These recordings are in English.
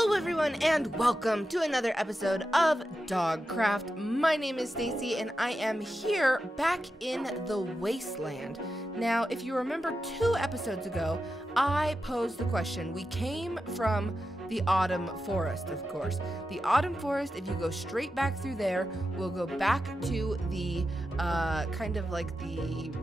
Hello everyone and welcome to another episode of Dogcraft. My name is Stacy and I am here back in the wasteland. Now, if you remember 2 episodes ago, I posed the question. We came from the autumn forest, of course. The autumn forest, if you go straight back through there, will go back to the uh, kind of like the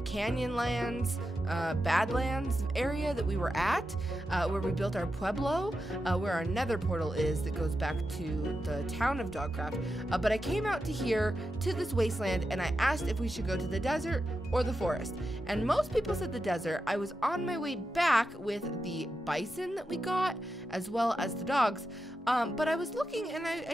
Canyonlands, uh, Badlands area that we were at, uh, where we built our Pueblo, uh, where our nether portal is that goes back to the town of Dogcraft. Uh, but I came out to here, to this wasteland, and I asked if we should go to the desert or the forest. And most people said the desert. I was on my way back with the bison that we got, as well as the dogs. Um, but I was looking and I, I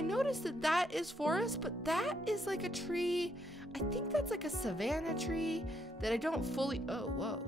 noticed that that is forest, but that is like a tree. I think that's like a savanna tree that I don't fully. Oh, whoa.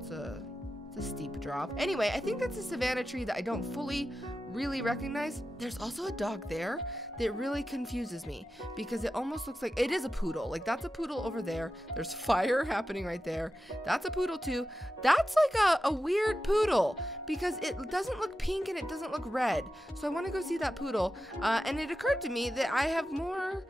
It's a, it's a steep drop. Anyway, I think that's a savanna tree that I don't fully really recognize. There's also a dog there that really confuses me because it almost looks like it is a poodle. Like that's a poodle over there. There's fire happening right there. That's a poodle too. That's like a, a weird poodle because it doesn't look pink and it doesn't look red. So I want to go see that poodle. Uh, and it occurred to me that I have more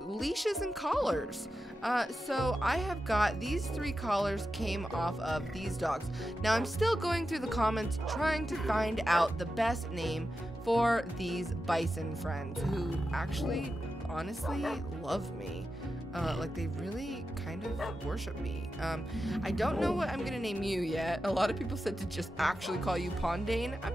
leashes and collars. Uh, so I have got these three collars came off of these dogs. Now I'm still going through the comments trying to find out the best name for these bison friends who actually honestly love me. Uh, like they really kind of worship me. Um, I don't know what I'm gonna name you yet. A lot of people said to just actually call you Pondane. I'm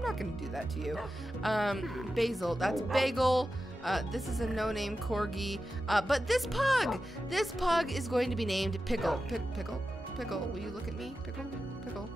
not gonna do that to you. Um, Basil, that's Bagel. Uh, this is a no-name corgi. Uh, but this pug, this pug is going to be named Pickle. Pick, pickle, Pickle. Will you look at me? Pickle, Pickle.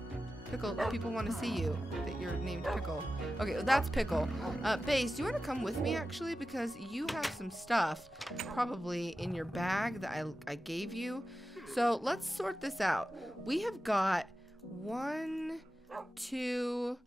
Pickle, people want to see you, that you're named Pickle. Okay, that's Pickle. Uh, Base, do you want to come with me, actually? Because you have some stuff, probably, in your bag that I, I gave you. So, let's sort this out. We have got one, two,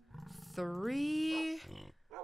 three,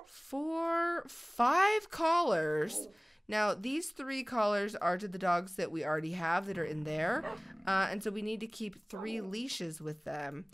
four, five collars. Now, these three collars are to the dogs that we already have that are in there. Uh, and so we need to keep three leashes with them.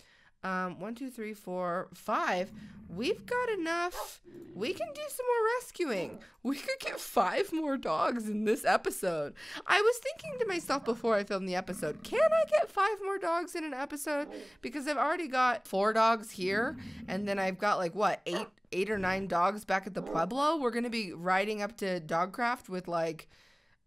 Um, one, two, three, four, five. We've got enough. We can do some more rescuing. We could get five more dogs in this episode. I was thinking to myself before I filmed the episode, can I get five more dogs in an episode? Because I've already got four dogs here, and then I've got like what eight, eight or nine dogs back at the Pueblo. We're gonna be riding up to Dogcraft with like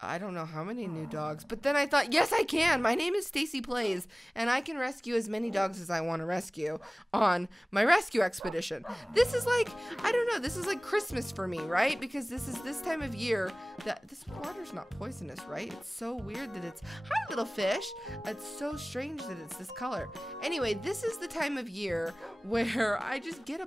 I don't know how many new dogs, but then I thought, yes, I can. My name is Stacy Plays, and I can rescue as many dogs as I want to rescue on my rescue expedition. This is like, I don't know, this is like Christmas for me, right? Because this is this time of year that this water's not poisonous, right? It's so weird that it's, hi, little fish. It's so strange that it's this color. Anyway, this is the time of year where I just get a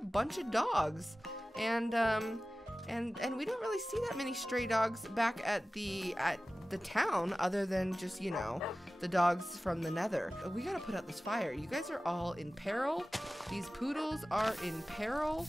bunch of dogs, and um, and and we don't really see that many stray dogs back at the at the town other than just you know the dogs from the nether. We gotta put out this fire. You guys are all in peril. These poodles are in peril.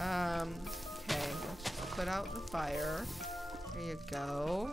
Um okay let's just put out the fire. There you go.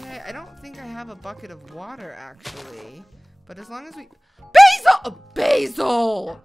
Okay i don't think i have a bucket of water actually. But as long as we basil! Basil!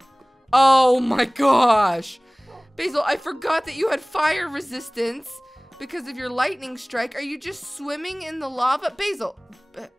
Oh my gosh Basil, I forgot that you had fire resistance because of your lightning strike. Are you just swimming in the lava? Basil.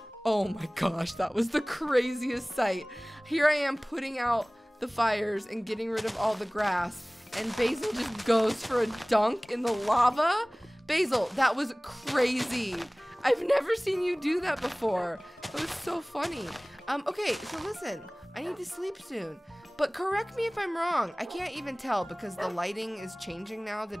Oh my gosh, that was the craziest sight. Here I am putting out the fires and getting rid of all the grass, and Basil just goes for a dunk in the lava. Basil, that was crazy. I've never seen you do that before. That was so funny. Um, okay, so listen, I need to sleep soon. But correct me if I'm wrong. I can't even tell because the lighting is changing now that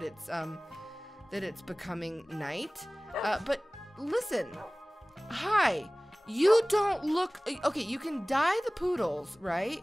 it's um that it's becoming night. Uh, but listen, hi. You don't look okay. You can dye the poodles, right?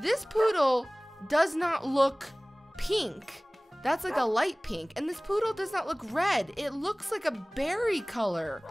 This poodle does not look pink. That's like a light pink. And this poodle does not look red. It looks like a berry color.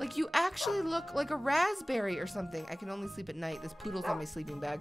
Like you actually look like a raspberry or something. I can only sleep at night. This poodle's on my sleeping bag.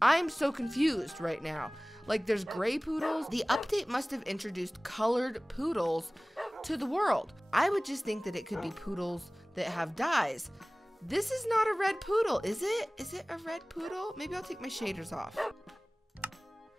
I'm so confused right now. Like, there's gray poodles. The update must have introduced colored poodles to the world. I would just think that it could be poodles that have dyes. This is not a red poodle, is it? Is it a red poodle? Maybe I'll take my shaders off.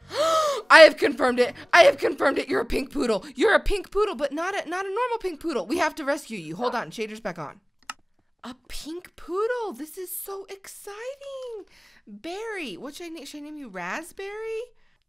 I have confirmed it. I have confirmed it. You're a pink poodle. You're a pink poodle, but not a not a normal pink poodle. We have to rescue you. Hold on. Shader's back on. A pink poodle. This is so exciting. Barry. What should I name? Should I name you Raspberry?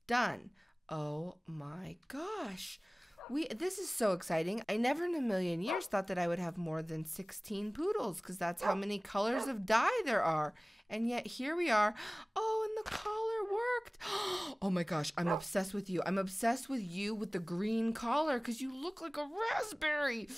Done. Oh my gosh. We this is so exciting. I never in a million years thought that I would have more than 16 poodles because that's how many colors of dye there are. And yet here we are. Oh, and the collar worked. Oh my gosh, I'm obsessed with you. I'm obsessed with you with the green collar because you look like a raspberry.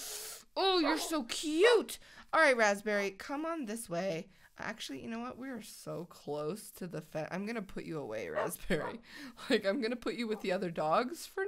Oh, you're so cute. All right, raspberry, come on this way. Actually, you know what? We are so close to the fence. I'm gonna put you away, raspberry. like I'm gonna put you with the other dogs for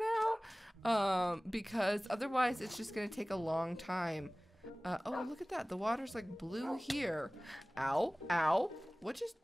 now, um, because otherwise it's just gonna take a long time. Uh, oh, look at that. The water's like blue here. Ow, ow. What just,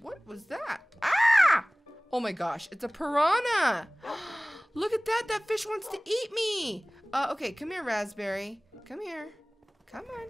what was that? Ah! Oh my gosh, it's a piranha. Look at that, that fish wants to eat me. Uh, okay, come here, Raspberry. Come here. Come on.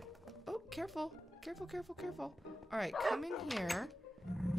Oh, careful, careful, careful, careful. All right, come in here.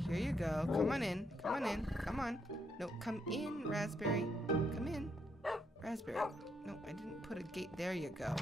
Here you go. Come on in. Come on in. Come on. No, come in, Raspberry. Come in. Raspberry. No, I didn't put a gate. There you go.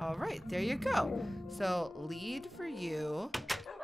All right, there you go. So, lead for you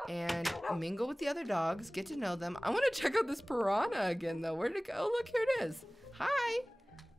and mingle with the other dogs, get to know them. I want to check out this piranha again, though. Where'd it go? Oh, look, here it is. Hi.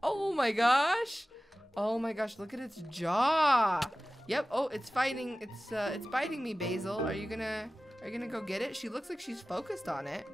Oh, my gosh. Oh, my gosh. Look at its jaw. Yep. Oh, it's fighting. It's uh, it's biting me, Basil. Are you gonna are you gonna go get it? She looks like she's focused on it.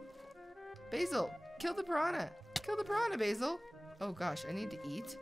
Basil, kill the piranha. Kill the piranha, Basil. Oh gosh, I need to eat.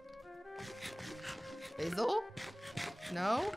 Basil? No?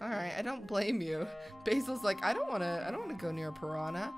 Alright, I don't blame you. Basil's like, I don't wanna I don't wanna go near a piranha.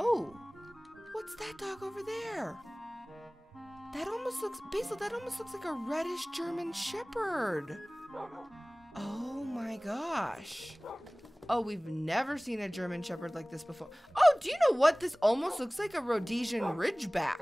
Oh! What's that dog over there? That almost looks Basil, that almost looks like a reddish German Shepherd. My gosh. Oh, we've never seen a German Shepherd like this before. Oh, do you know what? This almost looks like a Rhodesian Ridgeback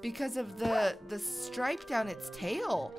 because of the the stripe down its tail.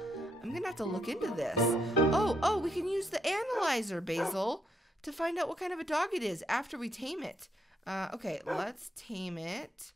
I'm gonna have to look into this. Oh, oh, we can use the analyzer, Basil, to find out what kind of a dog it is after we tame it. Uh, okay, let's tame it.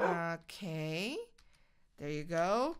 Okay, there you go.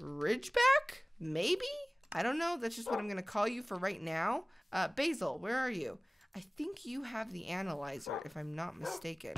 Ridgeback? Maybe? I don't know. That's just what I'm gonna call you for right now. Uh, Basil, where are you? I think you have the analyzer, if I'm not mistaken.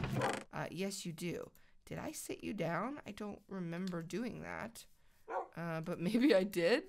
Uh, yes, you do. Did I sit you down? I don't remember doing that. Uh, but maybe I did.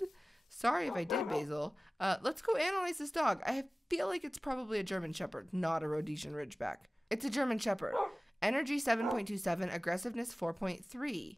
Sorry if I did, Basil. Uh, let's go analyze this dog. I feel like it's probably a German Shepherd, not a Rhodesian Ridgeback. It's a German Shepherd. Energy 7.27, aggressiveness 4.3.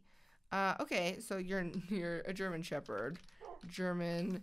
Uh, okay, so you're you're a German Shepherd. German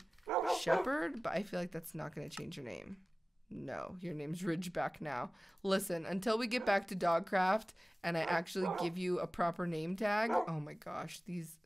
Shepherd, but I feel like that's not going to change your name. No, your name's Ridgeback now. Listen, until we get back to Dogcraft and I actually give you a proper name tag. Oh my gosh, these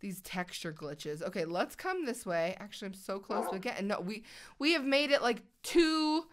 these texture glitches. Okay, let's come this way. Actually, I'm so close to getting. No, we we have made it like two.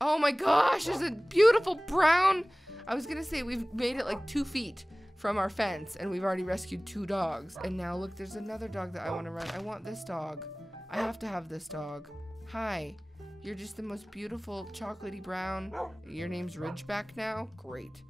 Oh my gosh, there's a beautiful brown. I was gonna say we've made it like two feet from our fence, and we've already rescued two dogs. And now look, there's another dog that I want to run. I want this dog. I have to have this dog. Hi. You're just the most beautiful chocolatey brown. Your name's Ridgeback now? Great.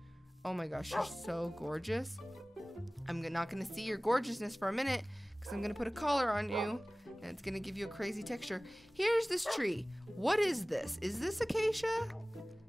Oh my gosh, you're so gorgeous. I'm not going to see your gorgeousness for a minute because I'm going to put a collar on you and it's going to give you a crazy texture. Here's this tree. What is this? Is this acacia?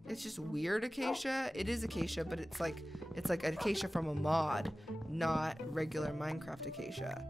It's just weird acacia. It is acacia, but it's like it's like acacia from a mod, not regular Minecraft acacia.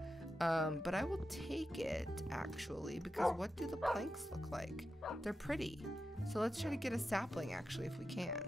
Um, but I will take it actually because what do the planks look like? They're pretty. So let's try to get a sapling actually if we can.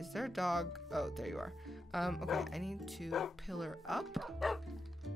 Is there a dog? Oh, there you are. Um, okay, I need to pillar up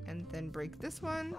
and then break this one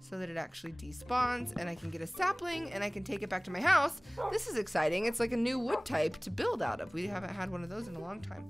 so that it actually despawns and I can get a sapling and I can take it back to my house. This is exciting. It's like a new wood type to build out of. We haven't had one of those in a long time.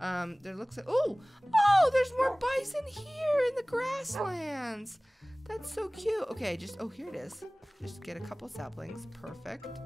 Um, there looks like, oh, oh, there's more bison here in the grasslands. That's so cute. Okay, just, oh, here it is. Just get a couple saplings. Perfect.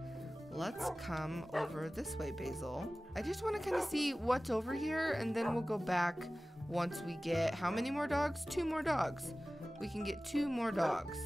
Let's come over this way, Basil. I just want to kind of see what's over here, and then we'll go back once we get, how many more dogs? Two more dogs. We can get two more dogs.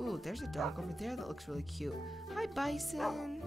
Ooh, there's a dog over there that looks really cute. Hi, Bison.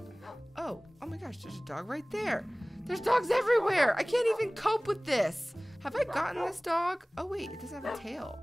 Oh, oh my gosh, there's a dog right there. There's dogs everywhere. I can't even cope with this. Have I gotten this dog? Oh, wait, it doesn't have a tail.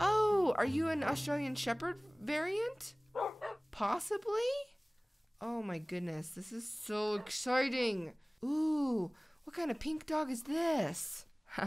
Oh, are you an Australian Shepherd variant? Possibly? Oh my goodness, this is so exciting. Ooh, what kind of pink dog is this?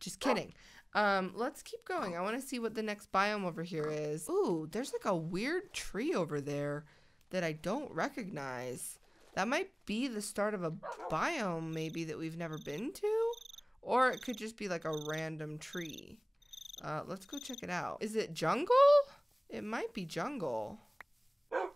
Just kidding. Um, let's keep going. I want to see what the next biome over here is. Ooh, there's like a weird tree over there that I don't recognize. That might be the start of a biome maybe that we've never been to. Or it could just be like a random tree. Uh, let's go check it out. Is it jungle? It might be jungle. Oh,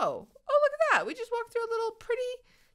oh look at that. We just walked through a little pretty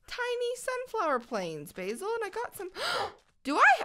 tiny sunflower plains, Basil, and I got some. Do I?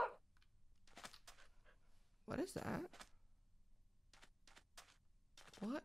What is that? What?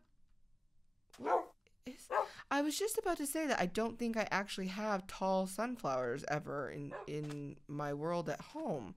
What is? Oh. I was just about to say that I don't think I actually have tall sunflowers ever in in my world at home.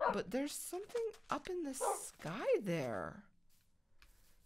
Oh. But there's something up in the sky there.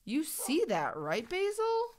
You see that, right, Basil?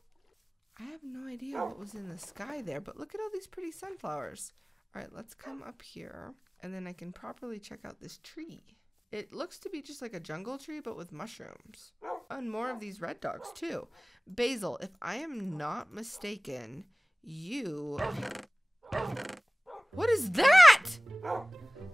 I have no idea what was in the sky there, but look at all these pretty sunflowers. All right, let's come up here, and then I can properly check out this tree. It looks to be just like a jungle tree, but with mushrooms. Oh. And more of these red dogs, too. Basil, if I am not mistaken, you... What is that?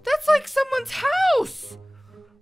That's like someone's house!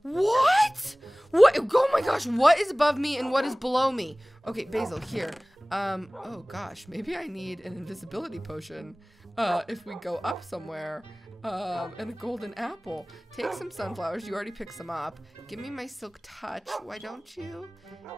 What? What? Oh my gosh, what is above me and what is below me? Okay, Basil, here. Um, oh gosh, maybe I need an invisibility potion. Uh, if we go up somewhere um, and a golden apple. Take some sunflowers. You already picked some up. Give me my silk touch. Why don't you?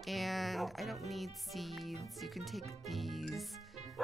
And I don't need seeds. You can take these.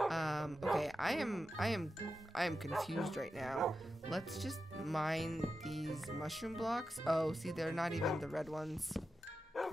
Um, okay, I am, I am, I am confused right now. Let's just mine these mushroom blocks. Oh, see, they're not even the red ones.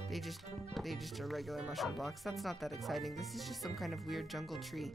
They just, they just are regular mushroom blocks. That's not that exciting. This is just some kind of weird jungle tree.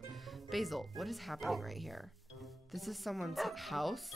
Basil, what is happening right here? This is someone's house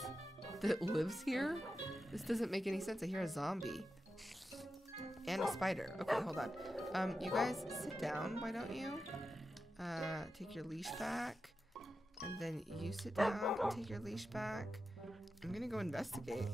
that lives here? This doesn't make any sense. I hear a zombie. And a spider. Okay, hold on. Um, you guys sit down, why don't you? Uh, take your leash back. And then you sit down and take your leash back. I'm gonna go investigate.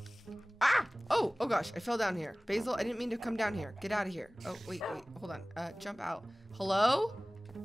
Ah! Oh, oh gosh, I fell down here. Basil, I didn't mean to come down here. Get out of here. Oh, wait, wait, hold on. Uh, jump out. Hello?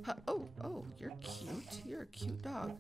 Huh, oh, oh, you're cute. You're a cute dog.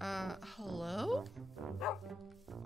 Uh, hello?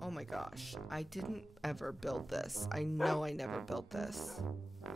Oh my gosh, I didn't ever build this. I know I never built this.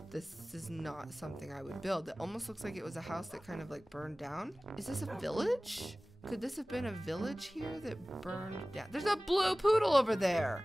This is not something I would build. It almost looks like it was a house that kind of like burned down. Is this a village? Could this have been a village here that burned down? There's a blue poodle over there.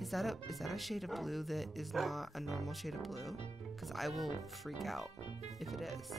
Is that a is that a shade of blue that is not a normal shade of blue? Because I will freak out if it is.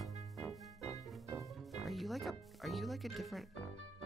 You like a are you like a different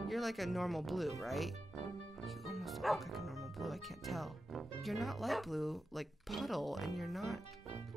you're like a normal blue, right? You almost look like a normal blue, I can't tell. You're not light blue, like puddle, and you're not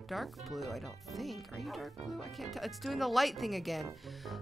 dark blue, I don't think. Are you dark blue? I can't tell. It's doing the light thing again.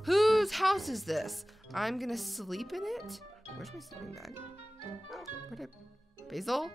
Whose house is this? I'm gonna sleep in it? Where's my sleeping bag? Where did. Basil?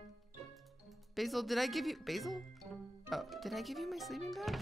Basil, did I give you... Basil? Oh, did I give you my sleeping bag?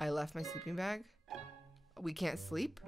I left my sleeping bag? We can't sleep?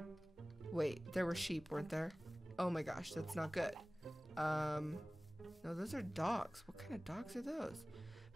Wait, there were sheep, weren't there? Oh my gosh, that's not good. Um, no, those are dogs. What kind of dogs are those?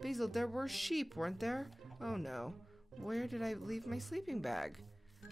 Basil, there were sheep, weren't there? Oh no. Where did I leave my sleeping bag?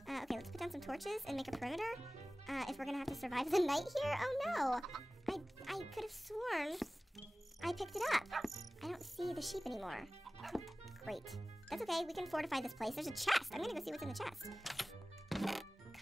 Uh, okay, let's put down some torches and make a perimeter. Uh, if we're gonna have to survive the night here. Oh no! I I could have sworn I picked it up. I don't see the sheep anymore. Great. That's okay. We can fortify this place. There's a chest. I'm gonna go see what's in the chest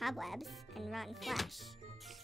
cobwebs and rotten flesh.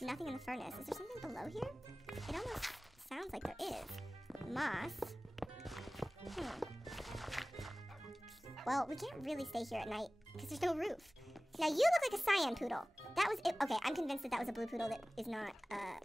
Nothing in the furnace. Is there something below here? It almost sounds like there is. Moss. Hmm. Well, we can't really stay here at night because there's no roof. Now, you look like a cyan poodle. That was it. Okay, I'm convinced that that was a blue poodle that is not uh,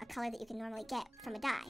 a color that you can normally get from a dye.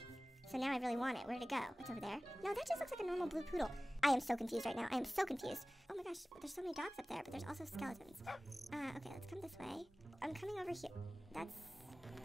So now I really want it. Where did it go? It's over there. No, that just looks like a normal blue poodle. I am so confused right now. I am so confused. Oh my gosh, there's so many dogs up there, but there's also skeletons. Uh, okay, let's come this way. I'm coming over here. That's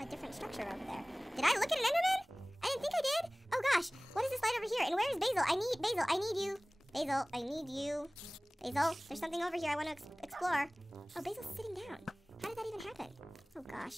a different structure over there. Did I look at an Enderman? I didn't think I did. Oh gosh, what is this light over here? And where is Basil? I need Basil. I need you. Basil, I need you. Basil, there's something over here I want to ex explore. Oh, Basil's sitting down. How did that even happen? Oh gosh.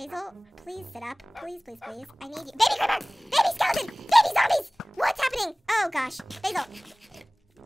Basil, please sit up. Please, please, please. I need you. Baby creeper! Baby skeleton! Baby zombies! What's happening? Oh gosh. Basil.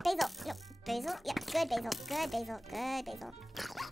Basil. No. Basil? Yeah, good Basil. Good Basil. Good Basil.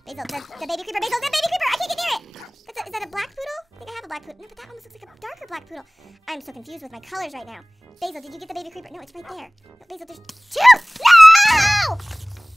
Basil, the, the baby creeper. Basil, the baby creeper! I can't get near it! That's a, is that a black poodle? I think I have a black poodle. No, but that almost looks like a darker black poodle. I'm so confused with my colors right now. Basil, did you get the baby creeper? No, it's right there. No, Basil, there's two! No!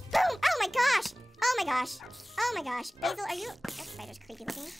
Boom! Oh my gosh! Oh my gosh! Oh my gosh! Basil, are you... That spider's creepy looking.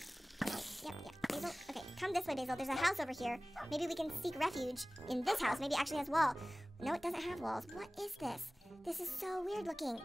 Okay, yep, yep. Basil, okay, come this way, Basil. There's a house over here. Maybe we can seek refuge in this house. Maybe it actually has wall. No, it doesn't have walls. What is this? This is so weird looking.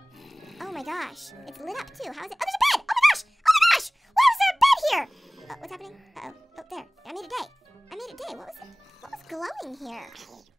Oh my gosh. It's lit up too. How is it? Oh, there's a bed! Oh my gosh! Oh my gosh! Why is there a bed here? Uh, what's happening? Uh-oh. Oh, there. I made a day. I made a day. What was it? What was glowing here?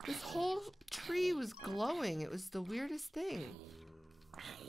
This whole tree was glowing. It was the weirdest thing.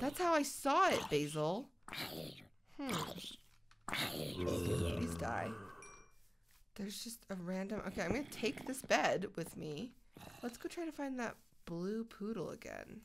That's how I saw it, Basil. Hmm. Please die. There's just a random. Okay, I'm gonna take this bed with me. Let's go try to find that blue poodle again.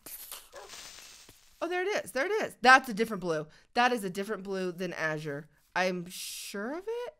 Oh, there it is. There it is. That's a different blue. That is a different blue than Azure. I'm sure of it.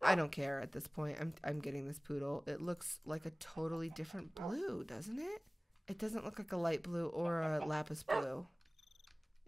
I don't care at this point. I'm I'm getting this poodle. It looks like a totally different blue, doesn't it? It doesn't look like a light blue or a lapis blue.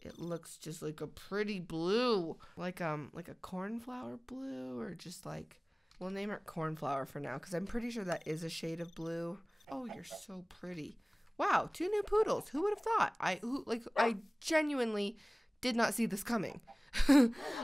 It looks just like a pretty blue, like um like a cornflower blue or just like we'll name it cornflower for now cuz I'm pretty sure that is a shade of blue. Oh, you're so pretty. Wow, two new poodles. Who would have thought? I who like I genuinely did not see this coming.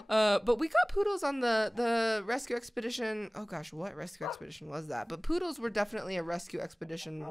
uh, but we got poodles on the the rescue expedition. Oh gosh, what rescue expedition was that? But poodles were definitely a rescue expedition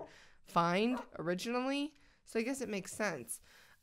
find originally, so I guess it makes sense.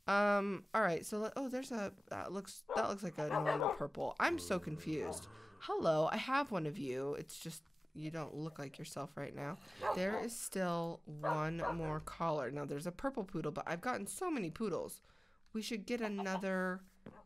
Um, all right, so oh, there's a that looks that looks like a normal purple. I'm so confused. Hello, I have one of you. It's just you don't look like yourself right now. There is still one more collar. Now there's a purple poodle, but I've gotten so many poodles. We should get another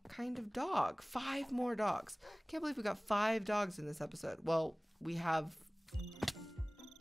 kind of dog. Five more dogs. Can't believe we got five dogs in this episode. Well, we have.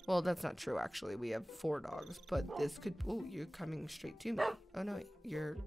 Well, that's not true, actually. We have four dogs, but this could. Oh, you're coming straight to me. Oh, no, you're.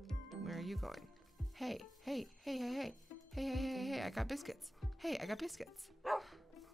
Where are you going? Hey, hey, hey, hey, hey. Hey, hey, hey, hey, I got biscuits. Hey, I got biscuits.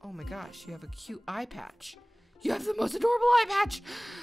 Oh my gosh, you have a cute eye patch. You have the most adorable eye patch.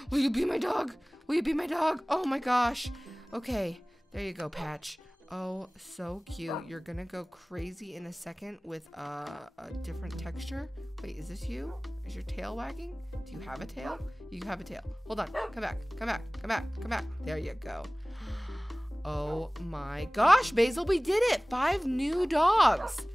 Will you be my dog? Will you be my dog? Oh my gosh. Okay, there you go, Patch. Oh, so cute. You're gonna go crazy in a second with uh, a different texture. Wait, is this you? Is your tail wagging? Do you have a tail? You have a tail. Hold on. Come back. Come back. Come back. Come back. There you go. Oh my gosh, Basil, we did it! Five new dogs.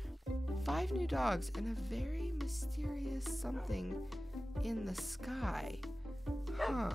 Five new dogs and a very mysterious something in the sky. Huh.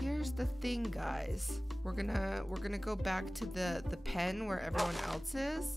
Here's the thing, guys. We're gonna we're gonna go back to the the pen where everyone else is.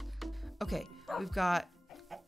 Okay, we've got.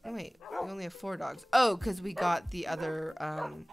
Oh, wait, we only have four dogs. Oh, because we got the other um,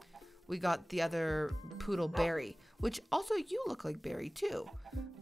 we got the other poodle Barry, which also you look like Barry too.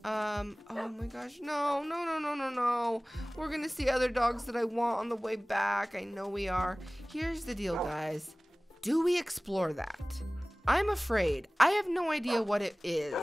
Um, oh my gosh, no, no, no, no, no, no. We're gonna see other dogs that I want on the way back. I know we are. Here's the deal, guys. Do we explore that? I'm afraid. I have no idea what it is.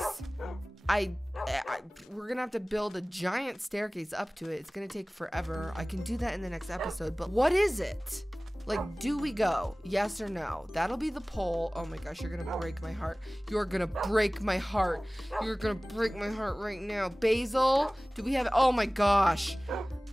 I, I, we're gonna have to build a giant staircase up to it. It's gonna take forever. I can do that in the next episode, but what is it? Like, do we go? Yes or no? That'll be the poll. Oh my gosh, you're gonna break my heart. You're gonna break my heart. You're gonna break my heart right now. Basil, do we have? Oh my gosh.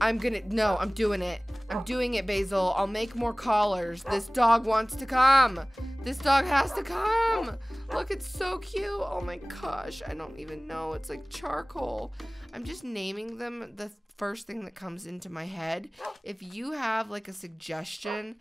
I'm gonna, no, I'm doing it. I'm doing it, Basil. I'll make more collars. This dog wants to come. This dog has to come. Look, it's so cute. Oh my gosh, I don't even know. It's like charcoal. I'm just naming them the first thing that comes into my head. If you have like a suggestion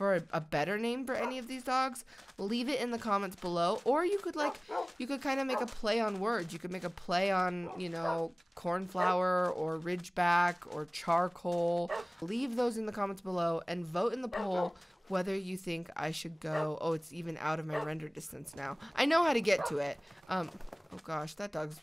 for a, a, better name for any of these dogs, leave it in the comments below. Or you could like, you could kind of make a play on words. You could make a play on, you know, cornflower or ridgeback or charcoal. Leave those in the comments below and vote in the poll whether you think I should go. Oh, it's even out of my render distance now. I know how to get to it. Um, oh gosh, that dog's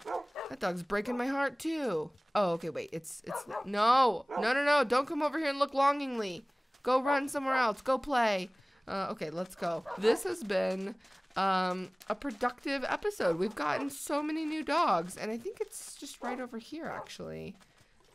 that dog's breaking my heart too. Oh, okay, wait. It's it's no, no, no, no. Don't come over here and look longingly. Go run somewhere else. Go play. Uh, okay, let's go. This has been um, a productive episode. We've gotten so many new dogs, and I think it's just right over here, actually.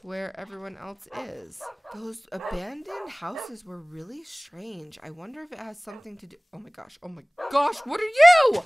where everyone else is. Those abandoned houses were really strange. I wonder if it has something to do. Oh my gosh. Oh my gosh. What are you?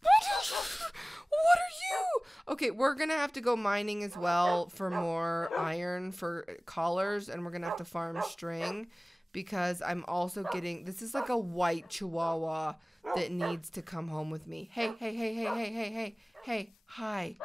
What are, what are you? Okay, we're gonna have to go mining as well for more iron for collars, and we're gonna have to farm string because I'm also getting. This is like a white chihuahua that needs to come home with me. Hey, hey, hey, hey, hey, hey, hey, hey, hi.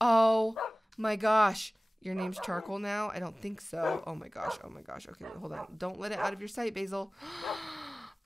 Oh my gosh. Your name's Charcoal now? I don't think so. Oh my gosh. Oh my gosh. Okay, hold on. Don't let it out of your sight, Basil.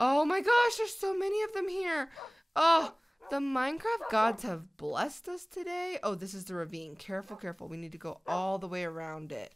Oh my gosh, there's so many of them here. Oh, the Minecraft gods have blessed us today. Oh, this is the ravine. Careful, careful. We need to go all the way around it.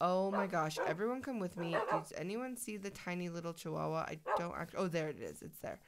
Oh my gosh. Everyone come with me. Does anyone see the tiny little chihuahua? I don't actually. Oh, there it is. It's there.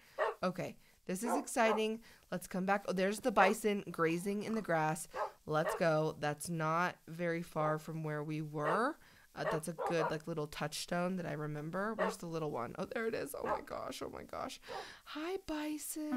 Okay. This is exciting. Let's come back. Oh, there's the bison grazing in the grass. Let's go. That's not very far from where we were. Uh, that's a good like little touchstone that I remember. Where's the little one? Oh, there it is. Oh my gosh. Oh my gosh. Hi, Bison.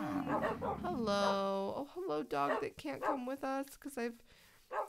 Hello. Oh, hello, dog that can't come with us because I've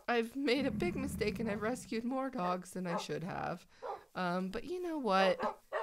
I've made a big mistake and I've rescued more dogs than I should have. Um, but you know what?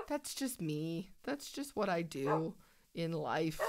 That's just me. That's just what I do in life.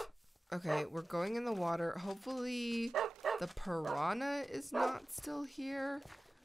Okay, we're going in the water. Hopefully the piranha is not still here.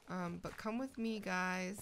Um, but come with me, guys.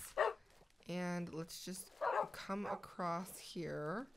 And let's just come across here.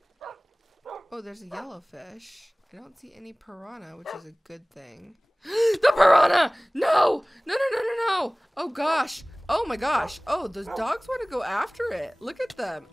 Oh, there's a yellowfish. I don't see any piranha, which is a good thing. the piranha! No! No, no, no, no, no! Oh, gosh. Oh, my gosh. Oh, those dogs want to go after it. Look at them.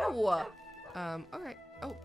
Ow! Um, all right. Oh,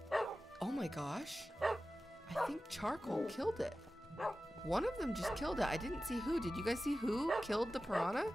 oh my gosh. I think charcoal killed it. One of them just killed it. I didn't see who. Did you guys see who killed the piranha?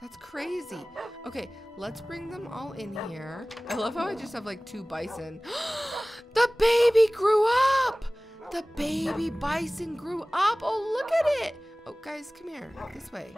That's crazy. Okay, let's bring them all in here. I love how I just have like two bison. the baby grew up! The baby bison grew up. Oh, look at it. Oh, guys, come here. This way.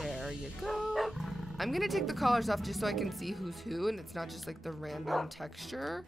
There you go. I'm gonna take the collars off just so I can see who's who and it's not just like the random texture.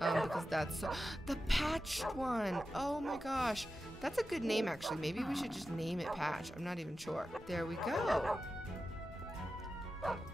Um, because that's so the patched one. Oh my gosh. That's a good name actually. Maybe we should just name it Patch. I'm not even sure. There we go.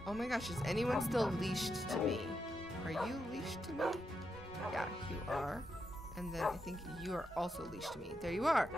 Oh my gosh, is anyone still leashed to me? Are you leashed to me? Yeah, you are. And then I think you are also leashed to me. There you are.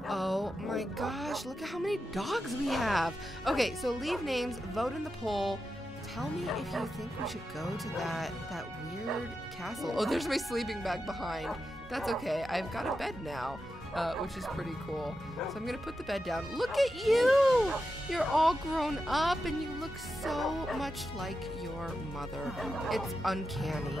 Oh my gosh, look at how many dogs we have. Okay, so leave names, vote in the poll. Tell me if you think we should go to that that weird castle. Oh, there's my sleeping bag behind. That's okay. I've got a bed now uh, which is pretty cool. So I'm gonna put the bed down. Look at you! You're all grown up and you look so much like your mother. It's uncanny.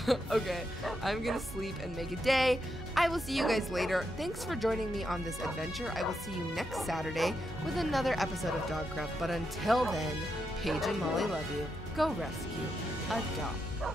okay, I'm gonna sleep and make a day. I will see you guys later. Thanks for joining me on this adventure. I will see you next Saturday with another episode of Dogcraft. But until then, Page and Molly love you. Go rescue a dog.